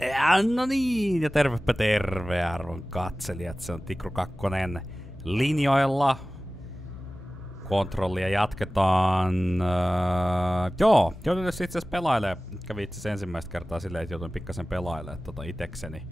Ja, no niin, ja tervepä terve arvon katselijat, se on Tikru 2 linjoilla. Kontrollia jatketaan. Öö, joo, jouduin itse asiassa pelailemaan. Kävi itse ensimmäistä kertaa silleen, että jouduin pikkasen pelailemaan tota itekseni.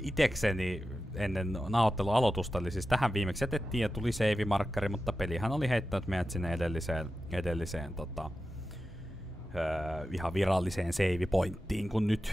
Itekseni ennen nauhoittelun aloitusta, eli siis tähän viimeksi jätettiin ja tuli save-markkari, mutta pelihän oli heittänyt meidät sinne edelliseen, edelliseen tota, öö, ihan viralliseen save-pointtiin, kun nyt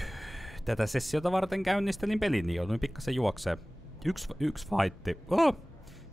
tätä sessiota varten käynnistelin pelin, niin jouduin pikkasen juokseen. Yksi, yksi fightti. Oh!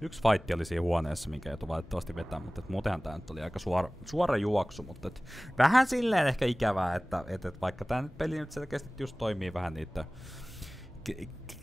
Yksi fightti oli siinä huoneessa, minkä joutui valitettavasti vetää, mutta muutenhan tämä nyt oli aika suora, suora juoksu, mutta et vähän silleen ehkä ikävää, että, et, et vaikka tämä nyt peli nyt selkeästi just toimii vähän niitä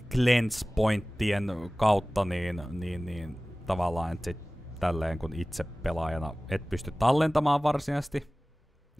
cleanse pointtien kautta, niin, niin, niin tavallaan, että sit tälleen kun itse pelaajana et pysty tallentamaan varsinaisesti,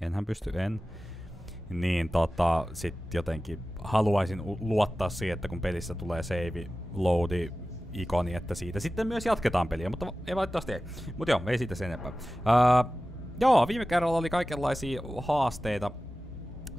enhän pysty, en, niin tota, sit jotenkin haluaisin luottaa siihen, että kun pelissä tulee save, loadi, ikoni, että siitä sitten myös jatketaan peliä, mutta ei valitettavasti ei. Mutta joo, ei siitä sen enempää. Uh, joo, viime kerralla oli kaikenlaisia haasteita.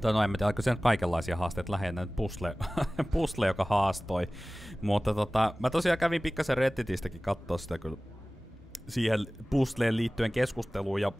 Tai no en tiedä, oliko sen kaikenlaisia haasteita lähinnä pusle, pusle, joka haastoi. Mutta tota, mä tosiaan kävin pikkasen Redditistäkin katsoa sitä kyllä siihen pusleen liittyen keskusteluun ja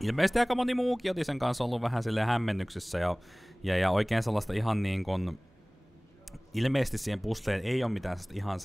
ilmeisesti aika moni muukin oli sen kanssa ollut vähän silleen hämmennyksessä ja, ja, ja oikein sellaista ihan niin kuin ilmeisesti siihen pusleen ei ole mitään ihan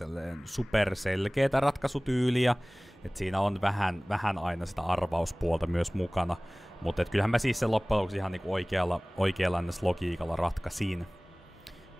superselkeää ratkaisutyyliä, että siinä on vähän, vähän aina sitä arvauspuolta myös mukana, mutta kyllähän mä siis sen loppujen lopuksi ihan niinku oikealla, oikealla logiikalla ratkaisin.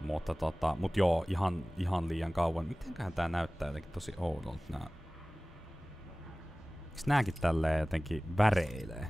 Mutta tota, mut joo, ihan, ihan liian kauan. Mitenköhän tää näyttää jotenkin tosi oudolta nää. Eikö nääkin tälleen jotenkin väreilee?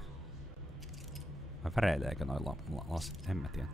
Vai väreileekö noin lasit? En mä tiedä.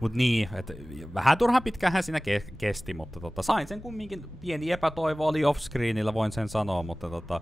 Mut niin, et vähän turhan pitkähän siinä ke- kesti, mutta tota, sain sen kumminkin, pieni epätoivo oli offscreenillä, voin sen sanoa, mutta tota,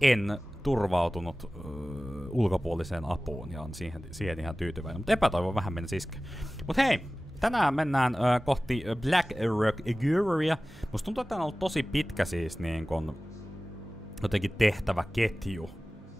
en turvautunut uh, ulkopuoliseen apuun ja on siihen, siihen ihan tyytyväinen. Mutta epätoivo vähän meni siske. Mut hei, tänään mennään uh, kohti Black Rock Guria. Musta tuntuu, että on ollut tosi pitkä siis niin kun, jotenkin tehtävä ketju.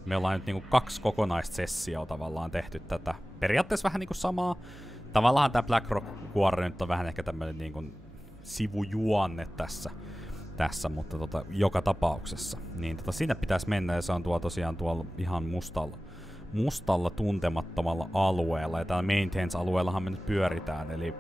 Me ollaan nyt niinku kaksi kokonaista sessioa tavallaan tehty tätä. Periaatteessa vähän niinku samaa, tavallaan tämä BlackRock kuori nyt on vähän ehkä tämmöinen niin kuin sivujuonne tässä, tässä mutta tota, joka tapauksessa. Niin tota, sinne pitäisi mennä ja se on tuo tosiaan tuolla ihan mustalla, mustalla tuntemattomalla alueella. Ja täällä maintenance-alueellahan me nyt pyöritään, eli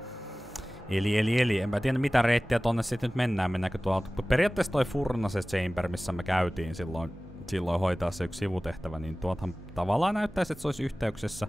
Eli, eli, eli, en mä tiedä mitä reittiä tonne sitten nyt mennään, mennäänkö tuolta. Periaatteessa toi Furnace Chamber, missä me käytiin silloin, silloin hoitaa se yksi sivutehtävä, niin tuothan tavallaan näyttäisi, että se olisi yhteyksessä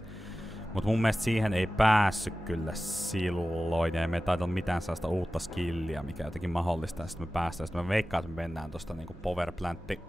mutta mun mielestä siihen ei päässyt kyllä silloin, ja me taida mitään sellaista uutta skilliä, mikä jotenkin mahdollista, ja sitten me päästään, sitten me veikkaan, että me mennään tosta niinku powerplantti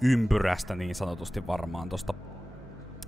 ympyrästä niin sanotusti varmaan tosta,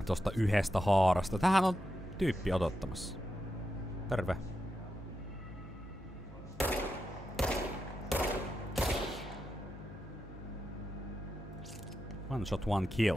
tosta yhdestä haarasta. Tähän on tyyppi odottamassa. Terve. One shot, one kill.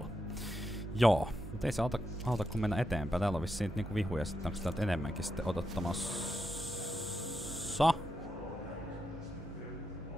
Joo, mutta ei se auta, auta kun mennä eteenpäin. Täällä on vissiin niinku vihuja sitten, onko täältä enemmänkin sitten odottamassa?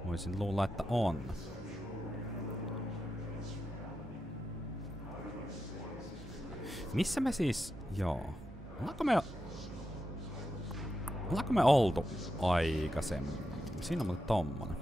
Voisin luulla, että on. Missä me siis... Joo. Ollaanko me... Ollaanko me oltu aikaisemmin? Siinä on muuten tommonen.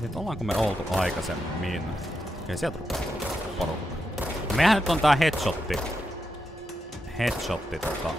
Niin, ollaanko me oltu aikaisemmin? Okei, sieltä rupeaa porukka. Mehän nyt on tää headshotti. Headshotti tota...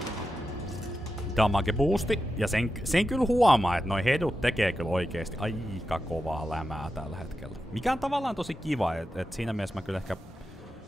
Damage boosti. Ja sen, sen kyllä huomaa, että noi hedut tekee kyllä oikeesti aika kovaa lämää tällä hetkellä. Mikä on tavallaan tosi kiva, että et siinä mielessä mä kyllä ehkä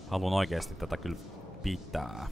haluan oikeesti tätä kyllä pitää.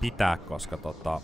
Pitää, koska tota...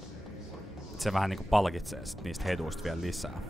Se vähän niinku palkitsee sit niistä heduista vielä lisää.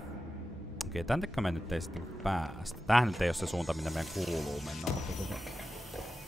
Okei, täntekö me nyt ei sitten niinku päästä. Tämähän nyt ei ole se suunta, minne meidän kuuluu mennä, mutta tota...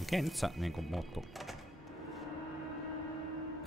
Okei, nyt se niinku muuttuu.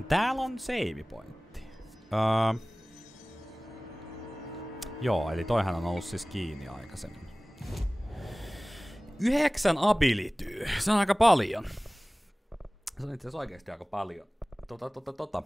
Täällä on save pointti. Öö... Joo, eli toihan on ollut siis kiinni aikaisemmin. Yhdeksän ability. Se on aika paljon. Se on itse asiassa oikeesti aika paljon. Tota, tota, tota.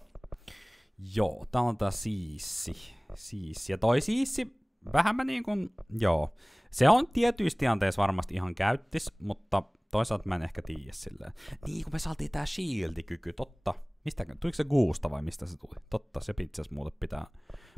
Joo, tää on tää siissi. Siissi. Ja toi siissi vähän mä niin kuin, joo. Se on tietyissä tilanteissa varmasti ihan käyttis, mutta toisaalta mä en ehkä tiedä silleen. Niin, kun me saatiin tää shieldi-kyky, totta. Mistä, tuliko se Guusta vai mistä se tuli? Totta, se pizzas muuten pitää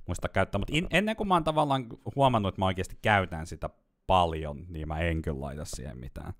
muistaa käyttää, mutta ennen kuin mä oon tavallaan huomannut, että mä oikeasti käytän sitä paljon, niin mä en kyllä laita siihen mitään.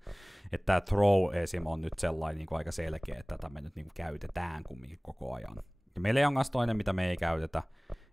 Että tämä throw esim. on nyt sellainen niin kuin aika selkeä, että tätä me nyt niin kuin käytetään kumminkin koko ajan. Ja meillä on myös toinen, mitä me ei käytetä,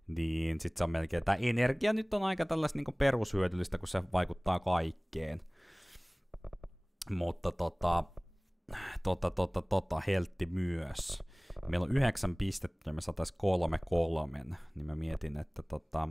niin sitten se on melkein, tämä energia nyt on aika tällaista niin perushyödyllistä, kun se vaikuttaa kaikkeen. Mutta tota, tota, tota, tota, heltti myös. Meillä on yhdeksän pistettä ja me saatais kolme kolmen, niin mä mietin, että tota,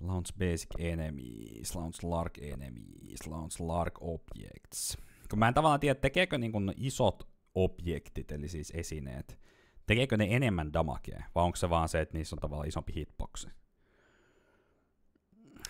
Launch Basic Enemies, Launch Lark Enemies, Launch Lark Objects. Kun mä en tavallaan tiedä, tekeekö niin isot objektit, eli siis esineet, tekeekö ne enemmän damagea, vai onko se vaan se, että niissä on tavallaan isompi hitboxi?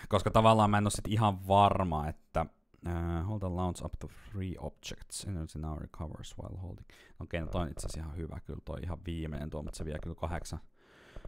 Koska tavallaan mä en ole sit ihan varma, että uh, hold on launch up to three objects, energy now recovers while holding. Okei, okay, no toi on itse ihan hyvä, kyllä toi ihan viimeinen tuo, mutta se vie kyllä kahdeksan,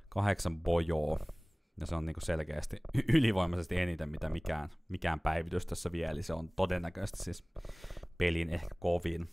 kahdeksan bojoa. Ja se on niinku selkeästi ylivoimaisesti eniten, mitä mikään, mikään päivitys tässä vie, eli se on todennäköisesti siis pelin ehkä kovin.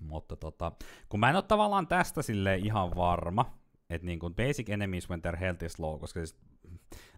Mutta tota, kun mä en ole tavallaan tästä sille ihan varma, että niin basic enemies when their health is low, koska siis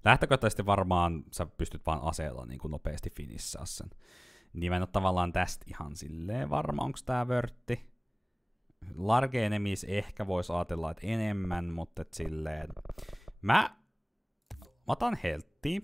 lähtökohtaisesti varmaan sä pystyt vaan aseella niin kuin nopeasti finissaa sen. Niin mä en ole tavallaan tästä ihan silleen varma, onko tää vörtti. Large enemies ehkä voisi ajatella, että enemmän, mutta et silleen... Mä, mä otan helttiä,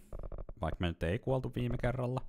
vaikka me nyt ei kuoltu viime kerralla.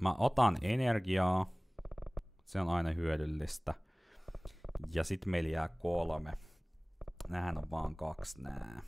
Mä otan energiaa, se on aina hyödyllistä. Ja sitten meillä jää kolme. Nämähän on vaan kaksi nää.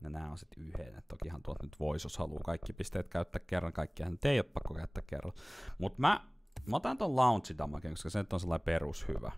Ja nämä on sitten yhden. Et tokihan tuot nyt voisi, jos haluaa kaikki pisteet käyttää kerran. Kaikkihan nyt ei ole pakko käyttää kerran. Mutta mä, mä otan ton launch damagen, koska se nyt on sellainen perushyvä.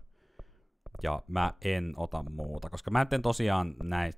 Ja mä en ota muuta, koska mä en tosiaan näin,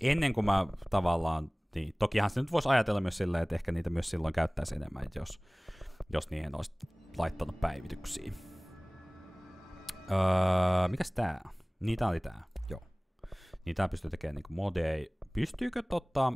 ennen kuin mä tavallaan, niin tokihan se nyt voisi ajatella myös silleen, että ehkä niitä myös silloin käyttäisi enemmän, jos, jos niihin olisi laittanut päivityksiä. Öö, mikäs tää on? Niitä oli tää, joo. Niin tää pystyy tekemään niinku modei. Pystyykö tota...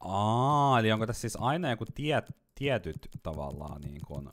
Aa, eli onko tässä siis aina joku tie, tietyt tavallaan niin kuin...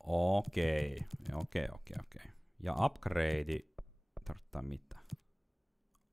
Okei, okei, okei, okei. Ja upgrade tarkoittaa mitä?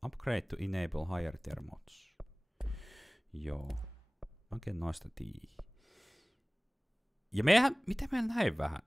Upgrade to enable higher tier mods. Joo. Oikein noista tii. Ja mehän, miten meillä näin vähän?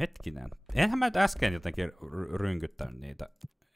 Hetkinen. Enhän mä nyt äsken jotenkin rynkyttänyt niitä.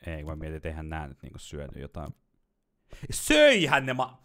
Ei, vaan mietin, että eihän nää nyt niinku syönyt jotain. Söihän ne ma...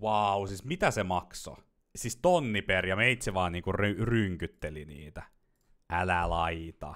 Wow, siis mitä se makso? Siis tonni per ja meitsi vaan niinku ry- rynkytteli niitä. Älä laita.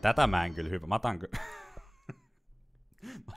Tätä mä en kyllä hyvä. Mä otan kyllä...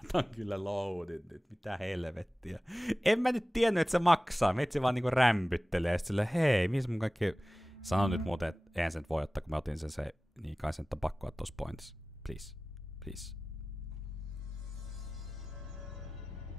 Otan kyllä loadin nyt, mitä helvettiä. En mä nyt tiennyt, että se maksaa. Metsi vaan niinku rämpyttelee ja sille, hei, missä mun kaikki... Sano nyt muuten, että eihän sen voi ottaa, kun mä otin sen se, niin kai sen, että pakko tuossa pointissa. Please, please.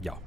Joo.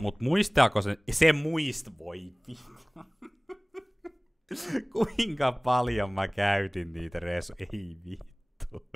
Mut muistaako se, se muist, voi Kuinka paljon mä käytin niitä resu, ei vittu vittu.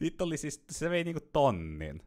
Vittu oli siis, se vei niinku tonnin.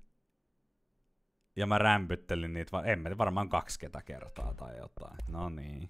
Ja mä rämpyttelin niitä, vaan en mä varmaan 20 kertaa tai jotain. No niin.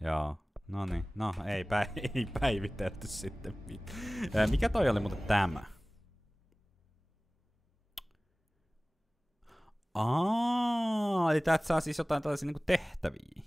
Joo. No niin. No, ei, päi- ei päivitetty sitten. Mikä toi oli muuten tämä? Aa, eli täältä saa siis jotain tällaisia niinku tehtäviä.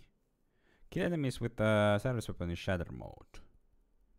Kill enemies with the service weapon in shatter mode.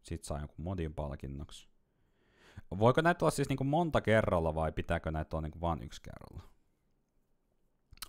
Sitten saa joku modin palkinnoksi. Voiko näitä olla siis niinku monta kerralla vai pitääkö näitä olla niinku vain yksi kerralla?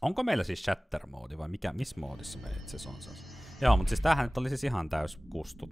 Onko meillä siis shatter-moodi vai mikä, missä moodissa me itse on se? Joo, mutta siis tämähän nyt oli siis ihan täys kustu.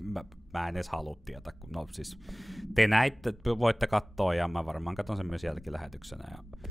Mä, mä en edes halua tietää, kun no siis te näitte, voitte katsoa ja mä varmaan katson sen myös jälkilähetyksenä ja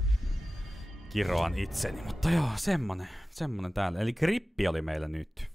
kiroan itseni, mutta joo, semmonen, semmonen täällä. Eli grippi oli meillä nyt.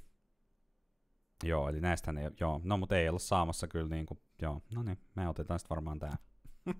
Joo, eli näistä ne, joo, no mutta ei olla saamassa kyllä niinku Joo, no niin, me otetaan sitten varmaan tää.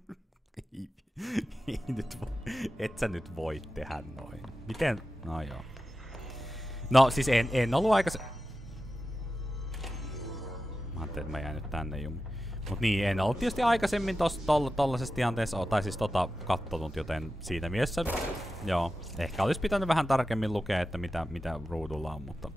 ei, ei nyt voi, et sä nyt voi tehdä noin. Miten? No joo. No siis en, en ollut aika Mä ajattelin, että mä jäin nyt tänne jumi. Mut niin, en ollut tietysti aikaisemmin tossa toll, tollasessa tilanteessa, tai siis tota kattonut, joten siinä mielessä, joo, ehkä olisi pitänyt vähän tarkemmin lukea, että mitä, mitä ruudulla on, mutta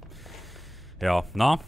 Joo, no.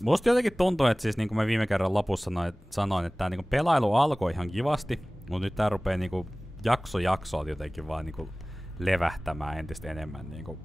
Musta jotenkin tuntuu, että siis niin kuin mä viime kerran lopussa sanoin, sanoin että tämä niin pelailu alkoi ihan kivasti, mutta nyt tää rupee niin jakso jaksoa jotenkin vaan niin kuin levähtämään entistä enemmän niin kuin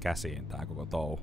käsiin tää koko touhu.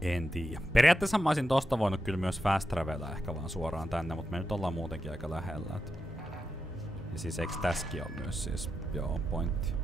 En tiedä. Periaatteessa mä olisin tosta voinut kyllä myös fast travella ehkä vaan suoraan tänne, mutta me nyt ollaan muutenkin aika lähellä. Et. Ja siis eikö tässäkin ole myös siis, joo, pointti.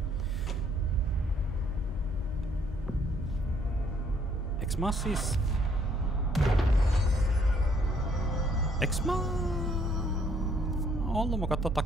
Eiks mä siis... Eiks mä ollut muka tota...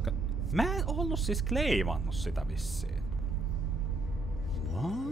Mä en ollut siis kleivannut sitä vissiin. What?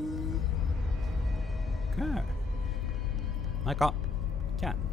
Okay. Aika jännä.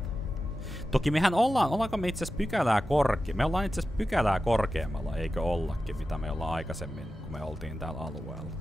Toki mehän ollaan, ollaanko me itse pykälää korki? Me ollaan itse pykälää korkeammalla, eikö ollakin, mitä me ollaan aikaisemmin, kun me oltiin täällä alueella.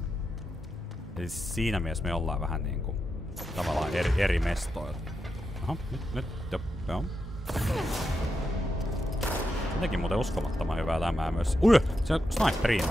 Eli siinä mielessä me ollaan vähän niinku tavallaan eri, eri mestoilla. Aha, nyt, nyt, jo, joo. Jotenkin muuten uskomattoman hyvää lämää myös. Ui, se on sniperiin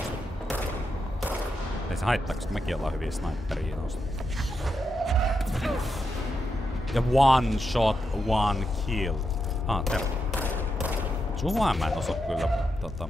Ei se haittaa, koska mekin ollaan hyviä sniperiin Ja one shot, one kill. Ah, terve. Suhua mä en osaa kyllä, tota...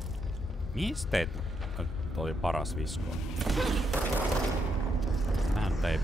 Mistä oli paras visku? Mä nyt ei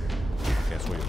oikein suju.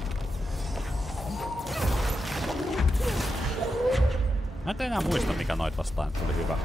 Mä en enää muista mikä noit vastaan tuli hyvä.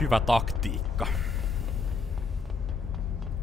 Hyvä taktiikka.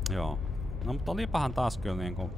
Joo. No mutta olipahan taas kyllä niinku...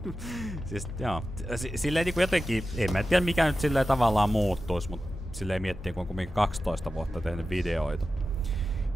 siis joo. S silleen niinku jotenkin... En mä tiedä mikä nyt silleen tavallaan muuttuisi, mutta silleen miettii kun on kumminkin 12 vuotta tehnyt videoita.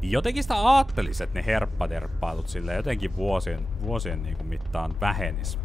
Niin jotenkin sitä aattelis, että ne herppaderppailut sille jotenkin vuosien, vuosien niinku mittaan vähenis.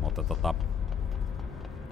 Mutta tota...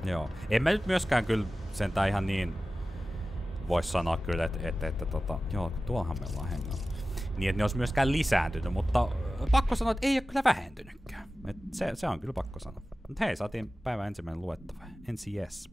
Joo. En mä nyt myöskään kyllä sentään ihan niin vois sanoa kyllä, että, että, että tota, joo, tuollahan me ollaan hengellä. Niin, että ne olisi myöskään lisääntynyt, mutta pakko sanoa, että ei ole kyllä vähentynytkään. Et se, se on kyllä pakko sanoa. Mutta hei, saatiin päivän ensimmäinen luettava. NCS.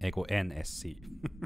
Ei kun NSC.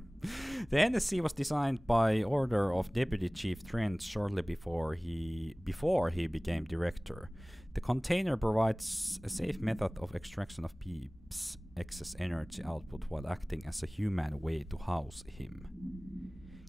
the NSC was designed by order of Deputy Chief Trent shortly before he before he became director. The container provides a safe method of extraction of Peep's excess energy output while acting as a human way to house him.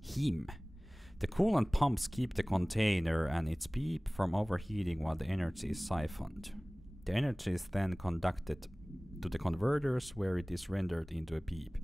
Him. The coolant pumps keep the container and its peep from overheating while the energy is siphoned. The energy is then conducted to the converters where it is rendered into a peep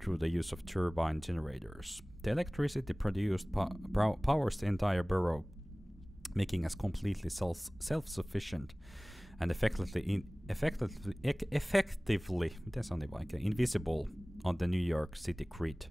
through the use of turbine generators. The electricity produced po powers the entire burrow making us completely self self-sufficient and effectively in, effectively effectively invisible on the New York City grid.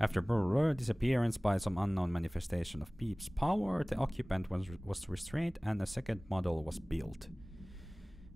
After Burrow disappearance by some unknown manifestation of Peep's power, the occupant was, re was restrained and a second model was built.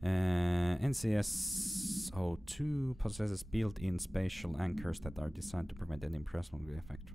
Uh, NCS 02 possesses built-in spatial anchors that are designed to prevent any impressional effect.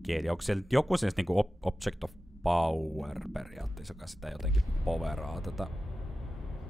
Okei, okay, onko siellä joku siis niinku object of power periaatteessa, joka sitä jotenkin poweraa tätä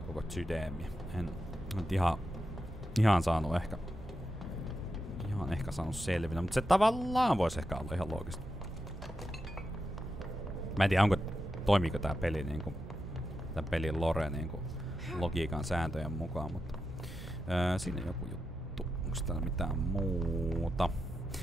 koko sydämiä. En, en ihan, ihan saanut ehkä ihan ehkä saanut selvitä, mutta se tavallaan voisi ehkä olla ihan loogista. Mä en tiedä, onko, toimiiko tää peli niinku, tää pelin lore niinku logiikan sääntöjen mukaan, mutta öö, siinä joku juttu. Onko täällä mitään muuta?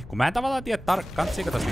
Kun mä en tavallaan tiedä, tar- kantsiiko tässä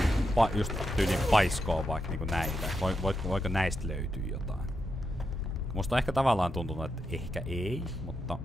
just tyyliin paiskoa vaikka niinku näitä. Voi, voiko, voiko näistä löytyä jotain? Musta on ehkä tavallaan tuntunut, että ehkä ei, mutta...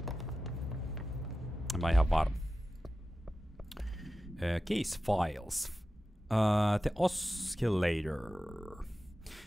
En mä ihan varma. Uh, case files. Uh, the oscillator.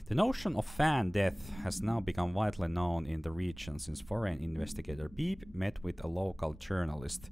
The notion of fan death has now become widely known in the region since foreign investigator Beep met with a local journalist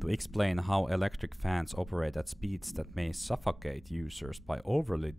to explain how electric fans operate at speeds that may suffocate users by overly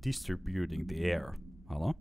distributing the air. Hello?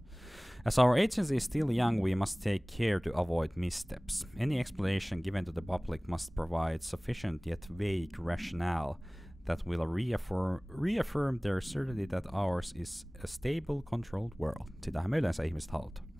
As our agency is still young, we must take care to avoid missteps. Any explanation given to the public must provide sufficient yet vague rationale that will reaffirm, reaffirm their certainty that ours is a stable, controlled world. Me yleensä ihmiset halutaan.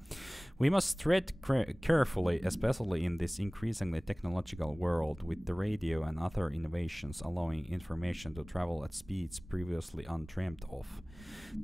We must tread carefully, especially in this increasingly technological world, with the radio and other innovations allowing information to travel at speeds previously undreamt of.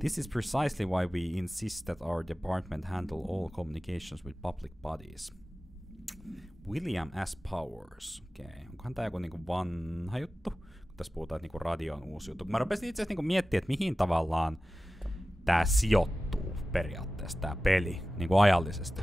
This is precisely why we insist that our department handle all communications with public bodies. William S. Powers. Okei. Okay. Onkohan tää joku niinku vanha juttu? Kun tässä puhutaan, että niinku radio on uusi juttu. Mä rupesin itse asiassa niinku miettimään, että mihin tavallaan tää sijoittuu periaatteessa, tää peli, niinku ajallisesti.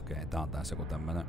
Okei, okay, tää on taas joku tämmönen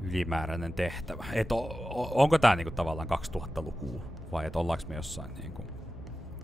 ylimääräinen tehtävä. Et o, o, onko tää niinku tavallaan 2000-lukua vai et ollaanko me jossain niinku...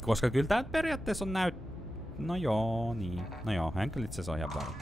Koska kyllä tää periaatteessa on näyt... No joo, niin. No joo, hän kyllä itse on ihan varma.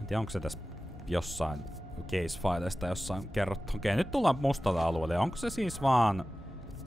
En tiedä onko se tässä jossain case-fileista jossain kerrottu. Okei, nyt tullaan mustalle alueelle. Onko se siis vaan...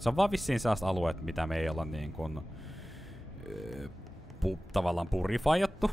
Se on vaan vissiin sellaiset alueet, mitä me ei olla niin kuin... Pu, tavallaan purifajattu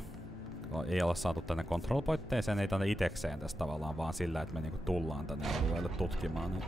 ei olla saatu tänne control pointteeseen, ei tänne itekseen tässä tavallaan, vaan sillä, että me niinku tullaan tänne alueelle tutkimaan.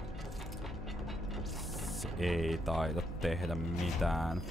Se ei taida tehdä mitään.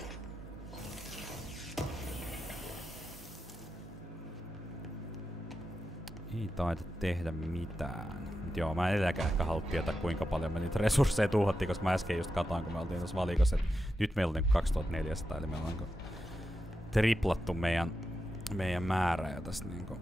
Ei taida tehdä mitään. Mut joo, mä en edelläkään ehkä halua tietää kuinka paljon me niitä resursseja tuhottiin, koska mä äsken just katoin, kun me oltiin tässä valikossa, että nyt meillä on niinku 2400, eli meillä on niinku triplattu meidän meidän määrä ja tässä niinku,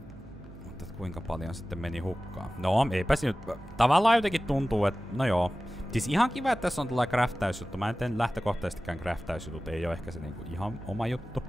mutta kuinka paljon sitten meni hukkaan. No, eipä se nyt, tavallaan jotenkin tuntuu, että no joo. Siis ihan kiva, että tässä on tällainen craftausjuttu. Mä en tee lähtökohtaisestikaan craftausjutut, ei ole ehkä se niinku ihan oma juttu.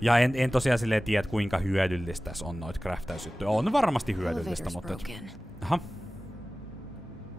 Ja en, en tosiaan silleen tiedä, kuinka hyödyllistä tässä on noita craftausjuttuja. On varmasti hyödyllistä, mutta... Et... Aha.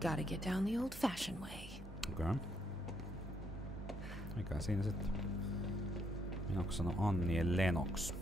Gotta get down the old fashioned way. Okei. Okay. Mikä siinä sitten? Minä sano Annie Lennox.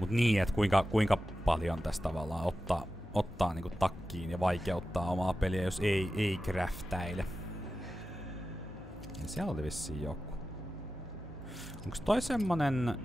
Mut niin, että kuinka, kuinka paljon tästä tavallaan ottaa, ottaa niinku takkiin ja vaikeuttaa omaa peliä, jos ei, ei craftäile. Ja siellä oli vissiin joku. Onks toi semmonen...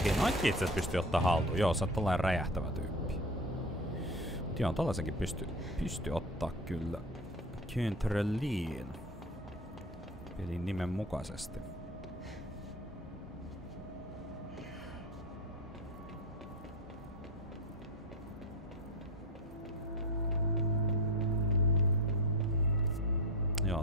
Okei, noitkin itse pystyy ottaa haltuun. Joo, sä oot tällainen räjähtävä tyyppi. Mut joo, tällaisenkin pystyy pysty ottaa kyllä. Kyntrelin. Pelin nimen mukaisesti.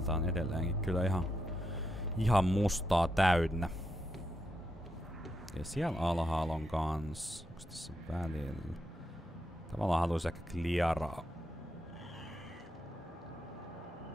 Tää on edelleenkin kyllä ihan, ihan mustaa täynnä. Ja siellä alhaalla on kans. Onks tässä välillä? Tavallaan haluaisi ehkä kliaraa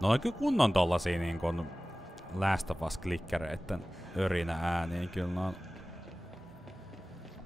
No on kyllä kunnon tollasia niin kuin Last of Us-klikkereitten örinä ääniin. Kyllä no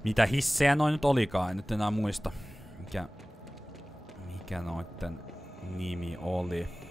Mitä hissejä noin nyt olikaan, en nyt enää muista. Mikä, mikä noitten nimi oli.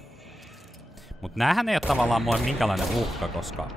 Mut näähän ei ole tavallaan mulle minkälainen uhka, koska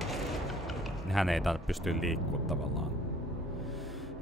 nehän ei pysty liikkumaan tavallaan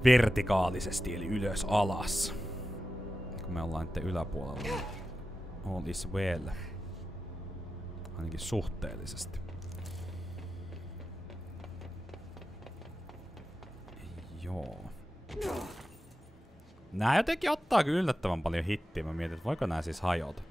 vertikaalisesti, eli ylös alas. Kun me ollaan nyt yläpuolella, niin all is well. Ainakin suhteellisesti. Joo. Nää jotenkin ottaa yllättävän paljon hittiä. Mä mietin, että voiko nää siis hajota.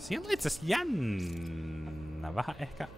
Siellä on itse jännä. Vähän ehkä...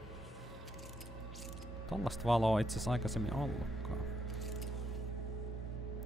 Tollasta valoa itse asiassa aikaisemmin ollutkaan.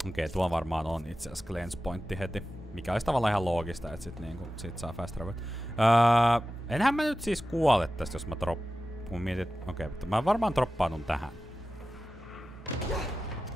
Okei, okay, tuo varmaan on itse asiassa cleanse pointti heti. Mikä olisi tavallaan ihan loogista, että sit, niinku, sit saa fast travel. Öö, enhän mä nyt siis kuole tästä, jos mä drop... Kun mietit, okei, okay, mä varmaan droppaanun tähän.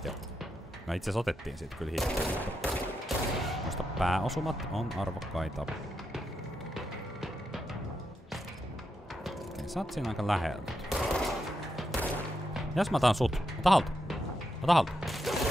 Joo. Mä itse asiassa otettiin siitä kyllä hittiä, mutta... Pääosumat on arvokkaita. Sä oot siinä aika lähellä. Jos mä otan sut. Ota haltu. Ota haltu.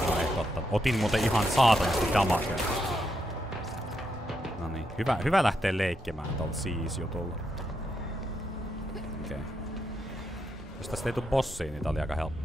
No ei totta. Otin muuten ihan saatanasti damakea. Hyvä, hyvä lähteä leikkimään tuolla siis-jutulla. Okei. Okay. Jos tästä ei tuu bossiin, niin tää oli aika helppo.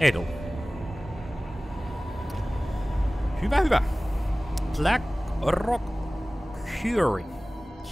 Ei tuu. Hyvä, hyvä. Black Rock Fury.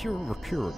Fury, Fury.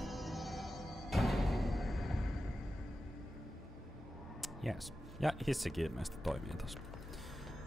Yes. Ja hissikin ilmeisesti toimii tässä.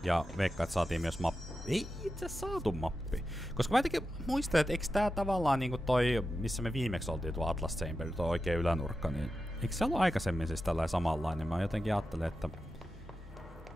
Ja veikkaan, että saatiin myös mappi. Ei itse saatu mappi. Koska mä jotenkin muistan, että eikö tää tavallaan niinku toi, missä me viimeksi oltiin tuo Atlas Chamber, tuo oikea ylänurkka, niin eikö se ollut aikaisemmin siis tällainen samanlainen? Mä jotenkin ajattelin, että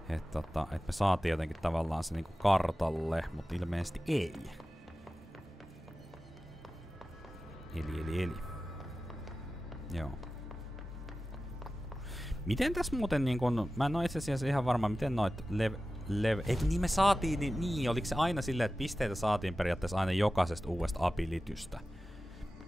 että, tota, että me saatiin jotenkin tavallaan se niinku kartalle, mutta ilmeisesti ei. Eli, eli, eli. Joo. Miten tässä muuten niin kun, mä en oo itse asiassa ihan varma, miten noit lev, lev, ei niin me saatiin, niin, niin, oliko se aina silleen, että pisteitä saatiin periaatteessa aina jokaisesta uudesta abilitystä.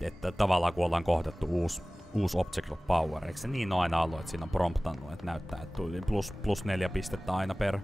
Että tavallaan kun ollaan kohdattu uusi, uusi Object of Power, eikö se niin ole aina ollut, että siinä on promptannut, että näyttää, että tuli plus, plus neljä pistettä aina per,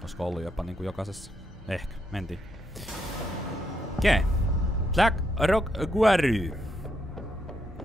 olisiko ollut jopa niin kuin jokaisessa, ehkä, mentiin. Okei. Okay. Rock Guary.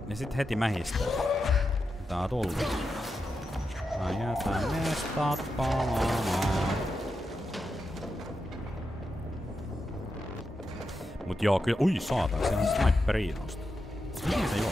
Ja sit heti mähistää. Tää on tullut. Mä jätän mestat palaamaan. Mut joo, kyllä... Ui saatana, se on sniperi. Miten se joo?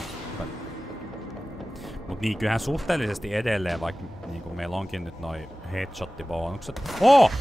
Mut niin, kyllähän suhteellisesti edelleen, vaikka niinku meillä onkin nyt noi headshot-bonukset. Oh!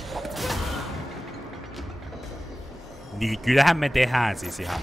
Niin kyllähän me tehdään siis ihan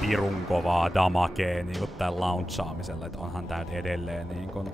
pirun kovaa damakee niinku tän launchaamisella, että onhan tää nyt edelleen niinku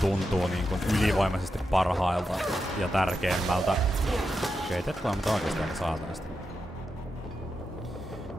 tuntuu niinku ylivoimaisesti parhailta ja tärkeimmältä. Keitettyä, mutta oikeastaan ne saataisiin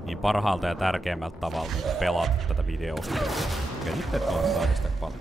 niin parhaalta ja tärkeimmältä tavalla niin pelata tätä videosta. Okei, nyt et ole oikeastaan paljon.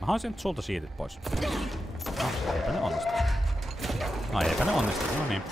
Mä haluaisin nyt sulta siitit pois. No, eipä ne onnistu. Ai, eipä ne onnistu. No niin.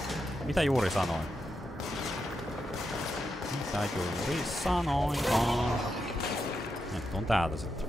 Mitä juuri sanoin? Mitä juuri sanoinkaan? Nyt on täältä sitten.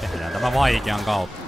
Tehdään tämä vaikean kautta.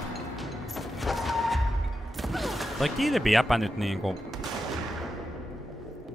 Toi kilpijäpä nyt niinku...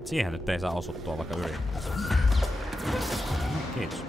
Siihen nyt ei saa osuttua vaikka yrittää. Kiitos.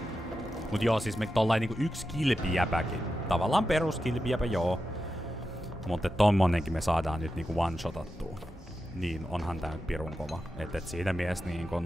Mut joo, siis me tollain niinku yksi kilpijäpäkin. Tavallaan perus kilpijäpä, joo. Mutta tommonenkin me saadaan nyt niinku one-shotattua. Niin onhan tää nyt pirun kova. Et, et siinä mielessä niinku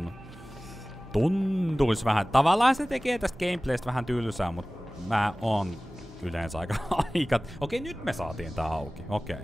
tuntuis vähän. Tavallaan se tekee tästä gameplaystä vähän tylsää, mutta mä oon yleensä aika aikat. Okei, nyt me saatiin tää auki. Okei.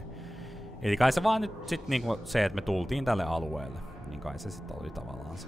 Eli kai se vaan nyt sit niinku se, että me tultiin tälle alueelle. Niin kai se sitten oli tavallaan se.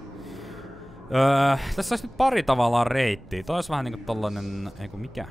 Öö, tässä olisi nyt pari tavallaan reittiä. Toi olisi vähän niinku tollanen... Eiku mikä?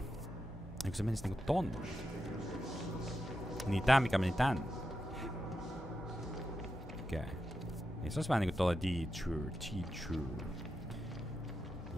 Eikö se menisi niinku tonne? Niin tää mikä meni tän. Okei. Okay. Niin se olisi vähän niinku tolla detour, detour.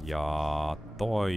Ja toi...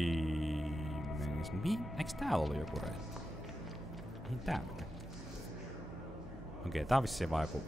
Menis... Mihin? Eiks täällä ollut joku reitti? Mihin tää meni? Okei, okay, tää on vissiin vaan joku...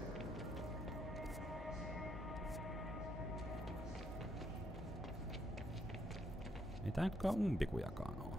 Ei tää nytkään umpikujakaan oo.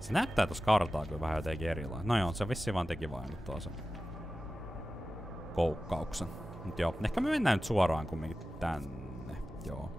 Se näyttää tossa kartaa kyllä vähän jotenkin erilainen. No joo, se vissi vaan teki vain tuossa koukkauksen. Mut joo, ehkä me mennään nyt suoraan kumminkin tänne. Joo.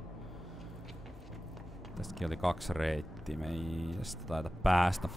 Tästäkin oli kaksi reittiä, me ei tästä päästä.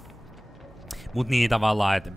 Mut niin tavallaan, että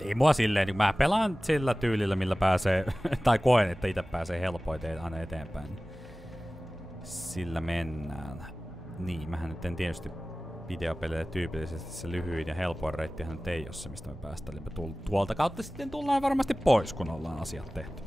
ei mua silleen, niin mä pelaan sillä tyylillä, millä pääsee, tai koen, että itse pääsee helpoiten aina eteenpäin. Sillä mennään. Niin, mähän nyt en tietysti videopeleille tyypillisesti se lyhyin ja helpoin reittihän nyt ei ole se, mistä me päästään. Eli me tuolta kautta sitten tullaan varmasti pois, kun ollaan asiat tehty.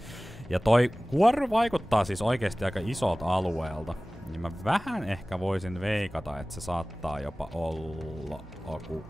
Ja toi kuorru vaikuttaa siis oikeasti aika isolta alueelta. Niin mä vähän ehkä voisin veikata, että se saattaa jopa olla aku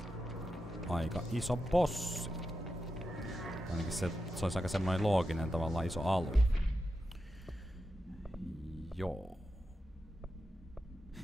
aika iso bossi. Ainakin se, se olisi aika semmoinen looginen tavallaan iso alue. Joo.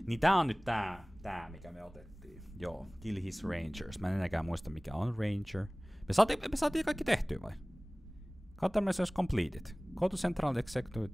Niin tää on nyt tää, tää mikä me otettiin. Joo, Kill His Rangers. Mä en enääkään muista mikä on Ranger. Me saatiin, me saatiin kaikki tehtyä vai? Countermeasures completed. Go to Central Executive.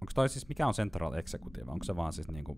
Onko toi siis, mikä on Central Executive? Onko se vaan siis niinku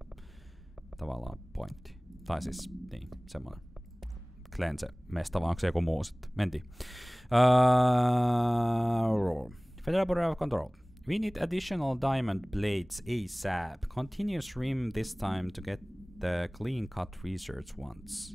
tavallaan pointti? Tai siis, niin, semmoinen cleanse mesta, vai onko se joku muu sitten? Mentiin. Uh, Federal Bureau of Control. We need additional diamond blades ASAP. Continuous rim this time to get the clean cut research ones.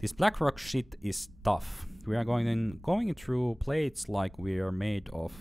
This Blackrock shit is tough. We are going in, going through plates like we are made of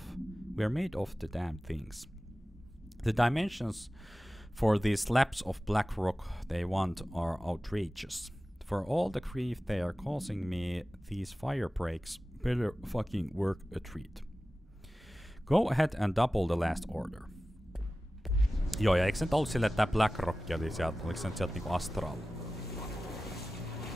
we are made of the damn things. The dimensions for these slabs of black rock they want are outrageous. For all the grief they are causing me, these fire breaks better fucking work a treat. Go ahead and double the last order. Joo, ja eikö se nyt ollut silleen, että tää Blackrock oli sieltä, oliko se nyt sieltä niinku Astral?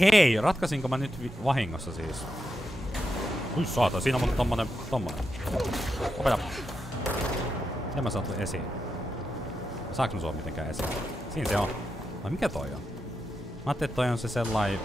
Hei, ratkaisinko mä nyt vahingossa siis? Ui saata, siinä on tommonen, tommonen. Opeta. Miten mä saan esiin? Saaks mä sua mitenkään esiin? Siinä se on. Vai mikä toi on? Mä ajattelin, että toi on se sellainen...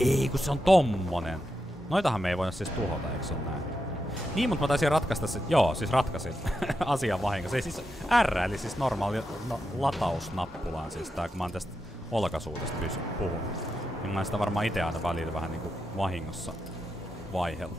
Ei, kun se on tommonen. Noitahan me ei voida siis tuhota, eikö se ole näin? Niin, mutta mä taisin ratkaista se... Joo, siis ratkaisin asian vahingossa. Ei siis R, eli siis normaali no, latausnappulaan siis tää, kun mä oon tästä olkasuudesta pysy, puhunut. Niin mä sitä varmaan itse aina välillä vähän niinku vahingossa vaihella.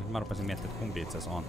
Nyt mä rupesin miettimään, että kumpi itse on.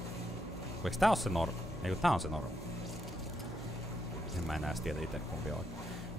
Eikö tää on se nor... Ei tää on se norm. En mä enää tiedä itse kumpi on. Okei,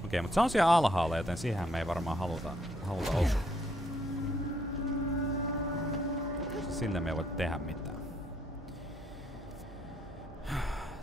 okay, mutta se on siellä alhaalla, joten siihen me ei varmaan haluta, haluta osua. Sille me ei voi tehdä mitään.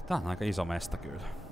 Tää on aika iso mesta kyllä.